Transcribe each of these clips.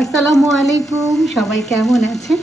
আসসালামু আলাইকুম, সবাই কেমন আছেন?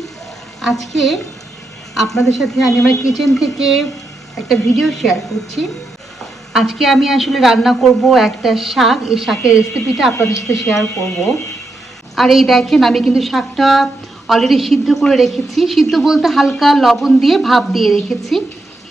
আজকে আপনাদের সাথে আমি আমার কিচেন থেকে একটা ভিডিও শেয়ার করছি। আজকে আমি আসলে রান্না করব একটা শাক, এই শাকের রেসিপিটা আপনাদের সাথে শেয়ার করব। আর এই দেখেন, আমি কিন্তু শাকটা অলরেডি সিদ্ধ করে রেখেছি। সিদ্ধ বলতে হালকা লবণ দিয়ে ভাপ দিয়ে রেখেছি।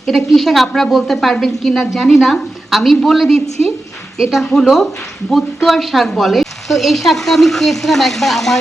এটা কী শাক আপনারা বলতে পারবেন কি না জানি না। আমি বলে দিচ্ছি, এটা হলো বত্তুয়ার শাক বলে তো এই শাকটা আমি খেয়েছিলাম একবার আমার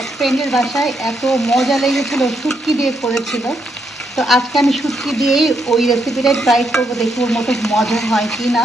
এক ফ্রেন্ডের বাসায়। এত মজা লেগেছিল, শুটকি দিয়ে করেছিল। তো আজকে আমি শুটকি দিয়ে ওই রেসিপিটাই ট্রাই করব, দেখি ওর মতো মজা হয় কি না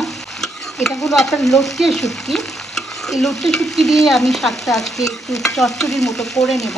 এটা হলো আপনার লোট্টের শুটকি। এই লোট্টে শুটকি দিয়ে আমি শাকটা আজকে একটু চচ্চড়ির মতো করে নেব।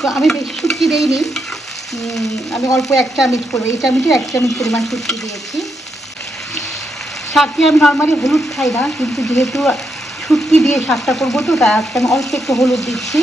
তো আমি বেশি শুটকি দিইনি। আমি অল্প এক চামচ করব এই চামচে এক চামচ পরিমাণ শুটকি দিয়েছি। শাকটি আমি নর্মালি হলুদ খাই না, কিন্তু যেহেতু শুটকি দিয়ে শাকটা করব তো তাই আজকে আমি অল্প একটু হলুদ দিচ্ছি।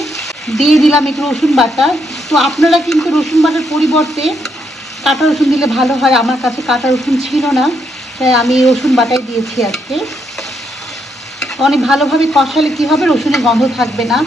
দিয়ে দিলাম একটু রসুন বাটা। তো আপনারা কিন্তু রসুন বাটার পরিবর্তে কাঁটা রসুন দিলে ভালো হয়, আমার কাছে কাঁটা রসুন ছিল না, তাই আমি রসুন বাটাই দিয়েছি আজকে। অনেক ভালোভাবে কষালে কী হবে, রসুনের গন্ধ থাকবে না।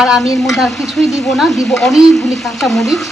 আর আমি এর মধ্যে আর কিছুই দিব না, দিব অনেকগুলি কাঁচামরিচ।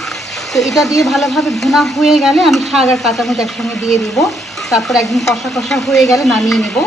তো এটা দিয়ে ভালোভাবে ভুনা হয়ে গেলে আমি শাক আর কাঁচামরিচ একসঙ্গে দিয়ে দিব। তারপর একদম কষা কষা হয়ে গেলে নামিয়ে নেব।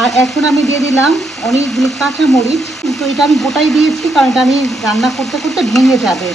আর এখন আমি দিয়ে দিলাম অনেকগুলি কাঁচামরিচ। তো এটা আমি গোটাই দিয়েছি, কারণ এটা আমি রান্না করতে করতে ভেঙে যাবে।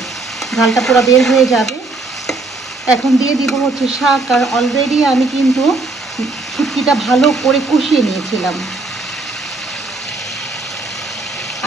ঝালটা পুরো বের হয়ে যাবে। এখন দিয়ে দিব হচ্ছে শাক, আর অলরেডি আমি কিন্তু শুটকিটা ভালো করে কষিয়ে নিয়েছিলাম।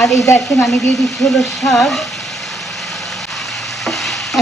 আর এই দেখেন, আমি দিয়ে দিচ্ছি হলো শাক।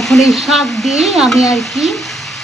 এখন এই শাক দিয়ে আমি আর কি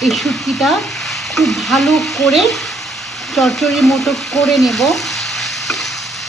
এই শুটকিটা খুব ভালো করে চচ্চড়ির মতো করে নেব।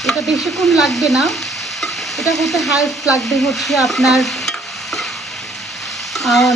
এটা বেশিক্ষণ লাগবে না। এটা হতে হাইস্ট লাগবে হচ্ছে আপনার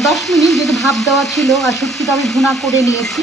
দশ মিনিট যেহেতু ভাপ দেওয়া ছিল আর শুটকিটা আমি ভুনা করে নিয়েছি,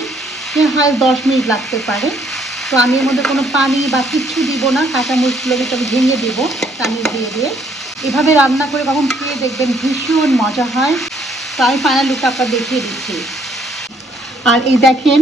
সে হয় দশ মিনিট লাগতে পারে। তো আমি এর মধ্যে কোনো পানি বা কিচ্ছু দিব না কাঁচামরিচগুলোকে তবে ভেঙে দেবো চামিচ দিয়ে দিয়ে। এভাবে রান্না করে কখন খেয়ে দেখবেন ভীষণ মজা হয়। তো আমি ফাইনাল লুকটা আপনার দেখিয়ে দিচ্ছি। আর এই দেখেন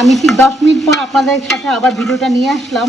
আমি ঠিক দশ মিনিট পর আপনাদের সাথে আবার ভিডিওটা নিয়ে আসলাম।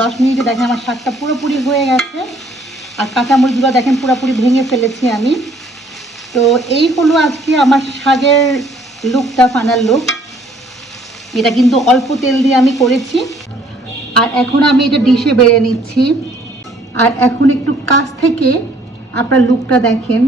দশ মিনিটে দেখেন আমার শাকটা পুরোপুরি হয়ে গেছে। আর কাঁচামরিচগুলো দেখেন পুরোপুরি ভেঙে ফেলেছি আমি। তো এই হলো আজকে আমার শাকের লুকটা ফানার লুক এটা কিন্তু অল্প তেল দিয়ে আমি করেছি। আর এখন আমি এটা ডিশে বেড়ে নিচ্ছি। আর এখন একটু কাছ থেকে আপনার লুকটা দেখেন।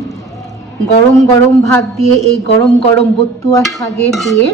গরম গরম ভাত দিয়ে এই গরম গরম বত্তুয়া শাকের দিয়ে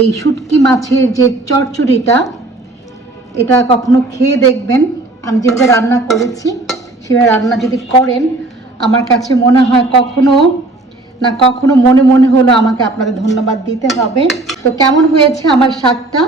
এই শুটকি মাছের যে চচ্চড়িটা এটা কখনো খেয়ে দেখবেন। আমি যেভাবে রান্না করেছি, সেভাবে রান্না যদি করেন, আমার কাছে মনে হয় কখনো, না কখনো মনে মনে হলো আমাকে আপনাদের ধন্যবাদ দিতে হবে। তো কেমন হয়েছে আমার শাকটা?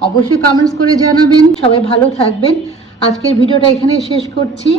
অবশ্যই কমেন্টস করে জানাবেন। সবাই ভালো থাকবেন। আজকের ভিডিওটা এখানেই শেষ করছি।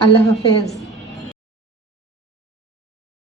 আল্লাহ হাফেজ।